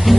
Hi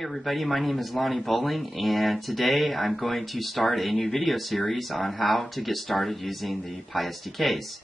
everybody, my name is Lonnie Bowling and today I'm going to start a new video series on how to get started using the Pi SDKs.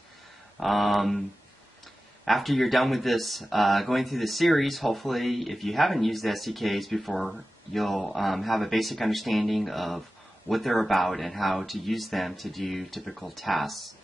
Um, after you're done with this, uh, going through the series, hopefully if you haven't used the SDKs before, you'll um, have a basic understanding of what they're about and how to use them to do typical tasks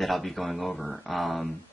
that I'll be going over. Um,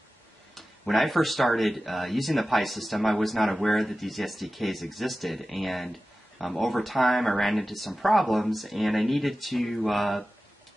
when I first started uh, using the Pi system, I was not aware that these SDKs existed, and um, over time I ran into some problems, and I needed to uh,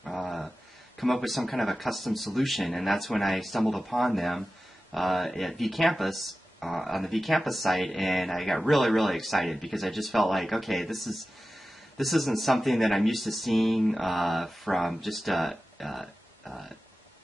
uh, come up with some kind of a custom solution, and that's when I stumbled upon them uh, at vCampus uh, on the vCampus site, and I got really, really excited because I just felt like, okay, this is this isn't something that I'm used to seeing uh, from just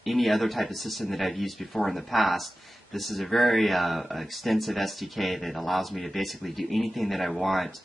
any other type of system that I've used before in the past this is a very uh, extensive SDK that allows me to basically do anything that I want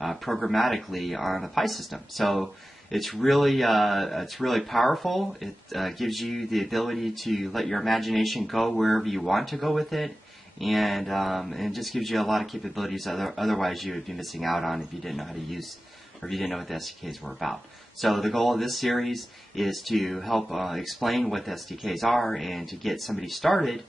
uh, programmatically on the Pi system. So it's really uh, it's really powerful. It uh, gives you the ability to let your imagination go wherever you want to go with it, and um, and it just gives you a lot of capabilities. Other, otherwise, you would be missing out on if you didn't know how to use or if you didn't know what the SDKs were about. So the goal of this series is to help uh, explain what the SDKs are and to get somebody started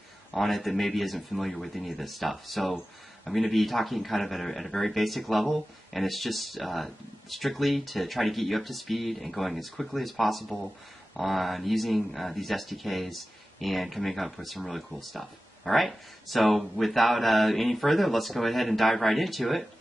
on it that maybe isn't familiar with any of this stuff. So I'm going to be talking kind of at a, at a very basic level, and it's just uh, strictly to try to get you up to speed and going as quickly as possible on using uh, these SDKs and coming up with some really cool stuff. All right, so without uh, any further, let's go ahead and dive right into it.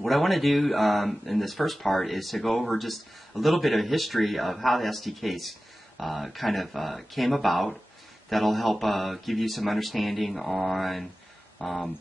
What I want to do um, in this first part is to go over just a little bit of history of how the SDKs uh, kind of uh, came about that'll help uh, give you some understanding on um,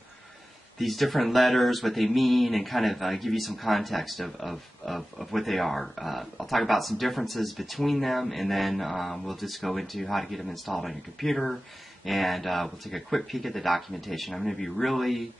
these different letters, what they mean, and kind of uh, give you some context of, of, of, of what they are. Uh, I'll talk about some differences between them, and then um, we'll just go into how to get them installed on your computer, and uh, we'll take a quick peek at the documentation. I'm going to be really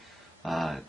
uh,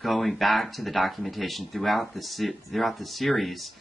going back to the documentation throughout the throughout the series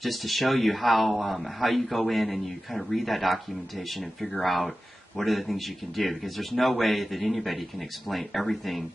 just to show you how um, how you go in and you kind of read that documentation and figure out what are the things you can do. Because there's no way that anybody can explain everything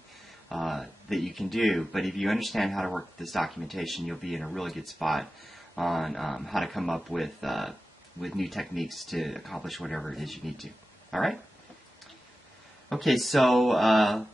uh, that you can do. But if you understand how to work with this documentation you'll be in a really good spot on um, how to come up with uh, with new techniques to accomplish whatever it is you need to. All right? Okay so uh,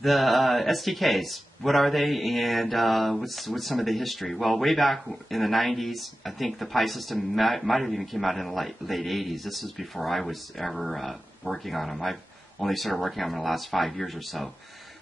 the uh, SDKs what are they and uh, what's what's some of the history? Well, way back in the 90s, I think the Pi system might, might have even came out in the late, late 80s. This was before I was ever uh, working on them. I've only started working on them in the last five years or so.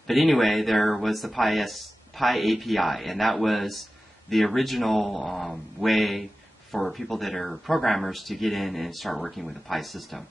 But anyway, there was the Pi, S, Pi API, and that was the original um, way for people that are programmers to get in and start working with the Pi system.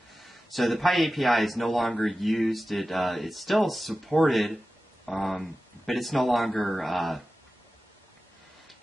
So the Pi API is no longer used. It, uh, it's still supported um, but it's no longer uh,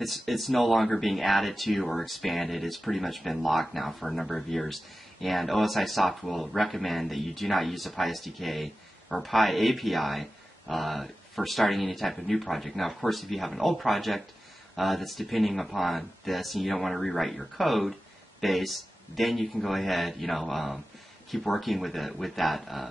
it's it's no longer being added to or expanded. It's pretty much been locked now for a number of years. And OSIsoft will recommend that you do not use the Pi SDK or Pi API uh, for starting any type of new project. Now, of course, if you have an old project uh, that's depending upon this and you don't want to rewrite your code base, then you can go ahead, you know, um, keep working with it with that uh,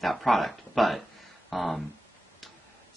that product. But um,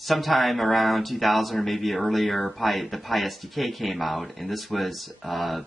sometime around 2000 or maybe earlier, Pi, the Pi SDK came out, and this was uh,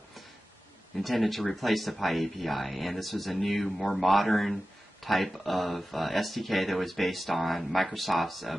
intended to replace the Pi API. And this was a new, more modern type of uh, SDK that was based on Microsoft's uh,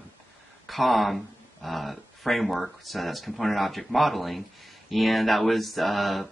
COM uh, framework, so that's Component Object Modeling, and that was uh,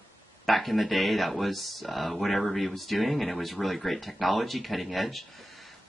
back in the day, that was uh, what everybody was doing, and it was really great technology, cutting edge.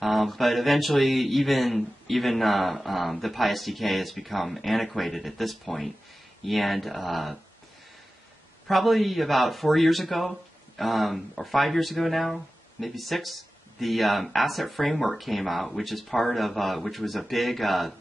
Um, but eventually, even even uh, um, the Pi SDK has become antiquated at this point, and uh, probably about four years ago, um, or five years ago now, maybe six, the um, Asset Framework came out, which is part of uh, which was a big uh,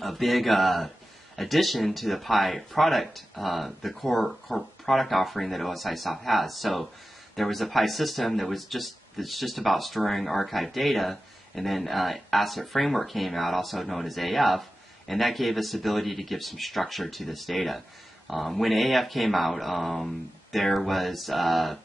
a big uh, addition to the Pi product, uh, the core core product offering that OSIsoft has. So there was a Pi system that was just that's just about storing archived data. And then uh, Asset Framework came out, also known as AF, and that gave us the ability to give some structure to this data. Um, when AF came out, um, there was uh,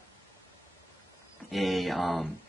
a um,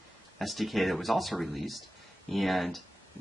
SDK that was also released, and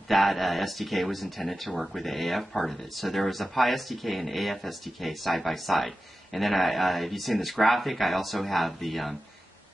that uh, SDK was intended to work with the AF part of it. So there was a Pi SDK and AF SDK side by side. And then I, uh, if you see in this graphic, I also have the um,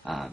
uh,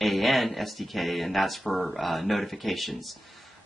AN SDK, and that's for uh, notifications.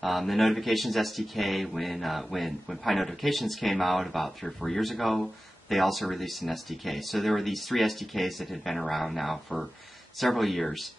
Um, the notifications SDK, when uh, when when Pi Notifications came out about three or four years ago, they also released an SDK. So there were these three SDKs that had been around now for several years.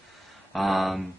Um,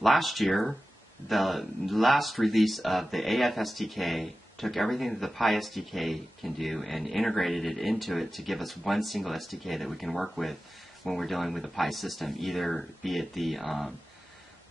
last year, the last release of the AF SDK took everything that the Pi SDK can do and integrated it into it to give us one single SDK that we can work with when we're dealing with the Pi system, either be it the um,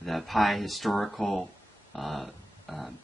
the Pi historical uh, um,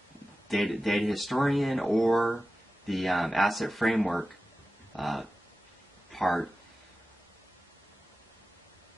data, data historian or the um, asset framework uh, part.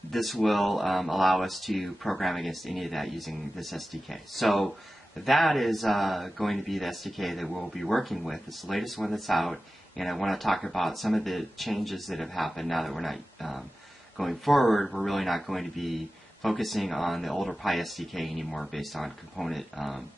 This will um, allow us to program against any of that using this SDK. So that is uh, going to be the SDK that we'll be working with. It's the latest one that's out, and I want to talk about some of the changes that have happened now that we're not um, going forward. We're really not going to be focusing on the older Pi SDK anymore based on component um,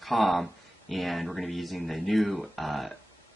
COM, and we're going to be using the new uh,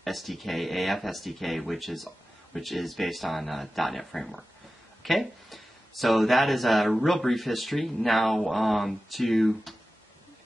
SDK, AF SDK, which is which is based on uh, .NET Framework. Okay, so that is a real brief history. Now um, to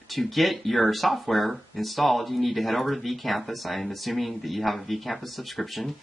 to get your software installed, you need to head over to vCampus. I am assuming that you have a vCampus subscription.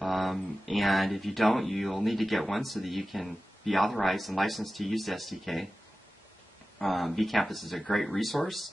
Um, and if you don't, you'll need to get one so that you can be authorized and licensed to use the SDK. Um, vCampus is a great resource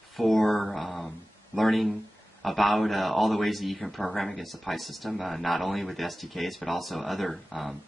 for um, learning about uh, all the ways that you can program against the Pi system, uh, not only with the SDKs, but also other um,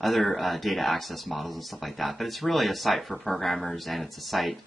other uh, data access models and stuff like that. But it's really a site for programmers, and it's a site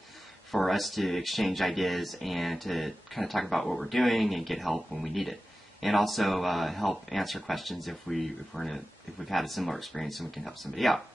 for us to exchange ideas and to kind of talk about what we're doing and get help when we need it, and also uh, help answer questions if we if we're in a, if we've had a similar experience and we can help somebody out.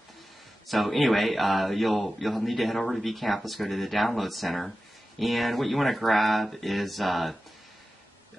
So anyway, uh, you'll you'll need to head over to vCampus, go to the Download Center, and what you want to grab is uh,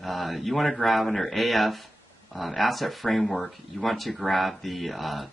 uh you want to grab under AF um, Asset Framework. You want to grab the uh,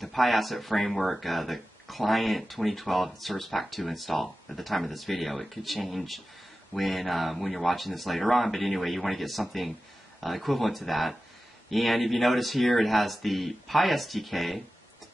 the Pi Asset Framework, uh, the client 2012 Service Pack 2 install at the time of this video. It could change when um, when you're watching this later on, but anyway, you want to get something uh, equivalent to that. And if you notice here, it has the Pi SDK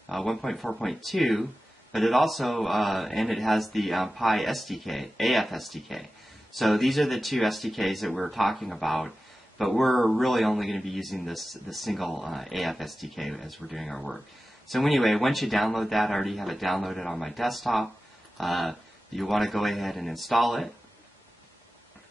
uh, 1.4.2, but it also uh, and it has the um, Pi SDK, AF SDK. So these are the two SDKs that we're talking about, but we're really only going to be using this the single uh, AF SDK as we're doing our work. So anyway, once you download that, I already have it downloaded on my desktop. Uh, you want to go ahead and install it.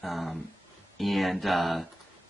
Um, and uh,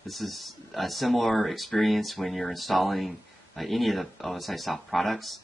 this is a similar experience when you're installing uh, any of the OSIsoft products.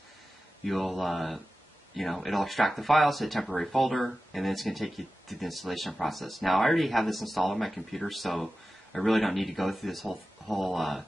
You'll, uh, you know, it'll extract the files to a temporary folder, and then it's going to take you through the installation process. Now, I already have this installed on my computer, so I really don't need to go through this whole whole uh,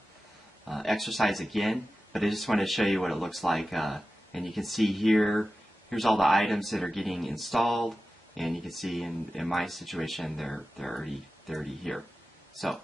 uh, exercise again but I just want to show you what it looks like. Uh, and you can see here, here's all the items that are getting installed, and you can see in, in my situation, they're, they're, already, they're already here. So,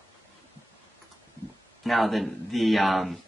now then, the, um,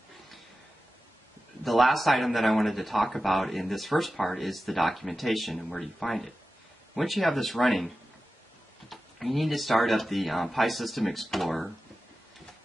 the last item that I wanted to talk about in this first part is the documentation and where do you find it. Once you have this running, you need to start up the um, Pi System Explorer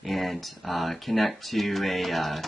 and uh, connect to a uh,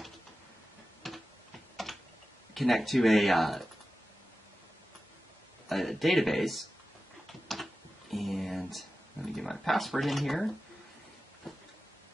connect to a, uh, a database. And let me get my password in here.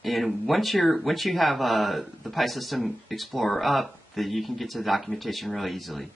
And once you're once you have uh, the Pi System Explorer up, you can get to the documentation really easily.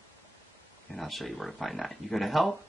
And I'll show you where to find that. You go to Help,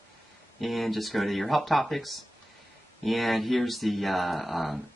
and just go to your Help topics, and here's the uh, um,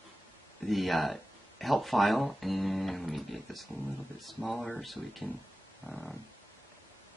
the uh, help file. And let me make this a little bit smaller so we can um,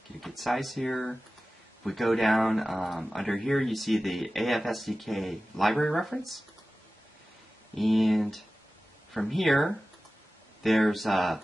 get a good size here. If we go down um, under here, you see the AFSDK library reference. And from here, there's a, uh,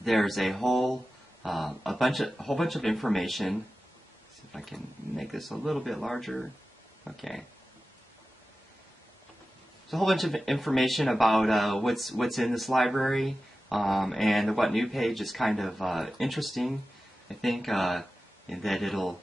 there's a whole uh, a bunch of a whole bunch of information. Let's see if I can make this a little bit larger. Okay. There's a whole bunch of information about uh, what's what's in this library. Um, and the What New page is kind of uh, interesting. I think uh, in that it'll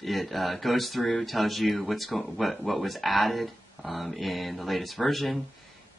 it uh, goes through, tells you what's go- what what was added um, in the latest version,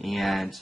and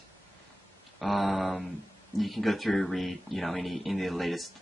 um, you can go through read you know any any the latest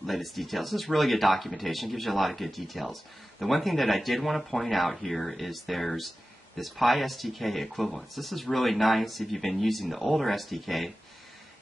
latest details. This is really good documentation. It gives you a lot of good details. The one thing that I did want to point out here is there's this Pi SDK equivalence. This is really nice if you've been using the older SDK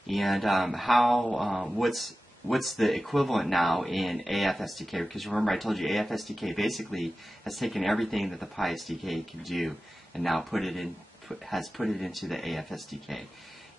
and um, how uh, what's what's the equivalent now in AF SDK because remember I told you AF SDK basically has taken everything that the Pi SDK can do and now put it in put, has put it into the AF SDK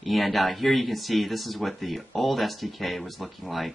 and uh, here you can see this is what the old SDK was looking like.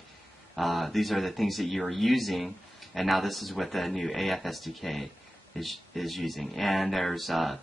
Uh, these are the things that you are using and now this is what the new AF SDK is is using. And there's uh,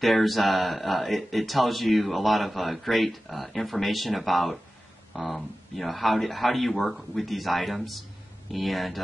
there's uh, uh, it, it, tells you a lot of uh, great information about um, you know how do, how do you work with these items? And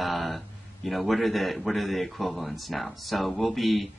you know what are the what are the equivalents now? So we'll be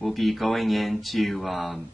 we'll be going into um,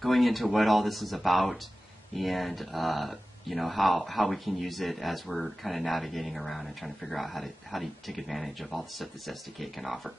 going into what all this is about and uh, you know how how we can use it as we're kind of navigating around and trying to figure out how to how to take advantage of all the stuff this SDK can offer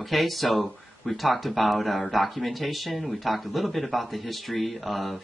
okay so We've talked about our documentation. We've talked a little bit about the history of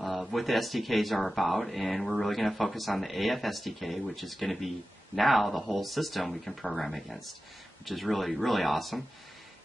uh, what the SDKs are about, and we're really going to focus on the AF SDK, which is going to be now the whole system we can program against, which is really, really awesome.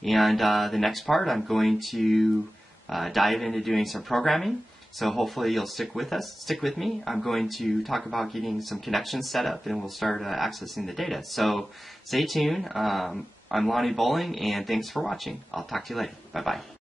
And uh, the next part, I'm going to uh, dive into doing some programming. So hopefully you'll stick with us, stick with me. I'm going to talk about getting some connections set up, and we'll start uh, accessing the data. So stay tuned. Um, I'm Lonnie Bowling, and thanks for watching. I'll talk to you later. Bye bye.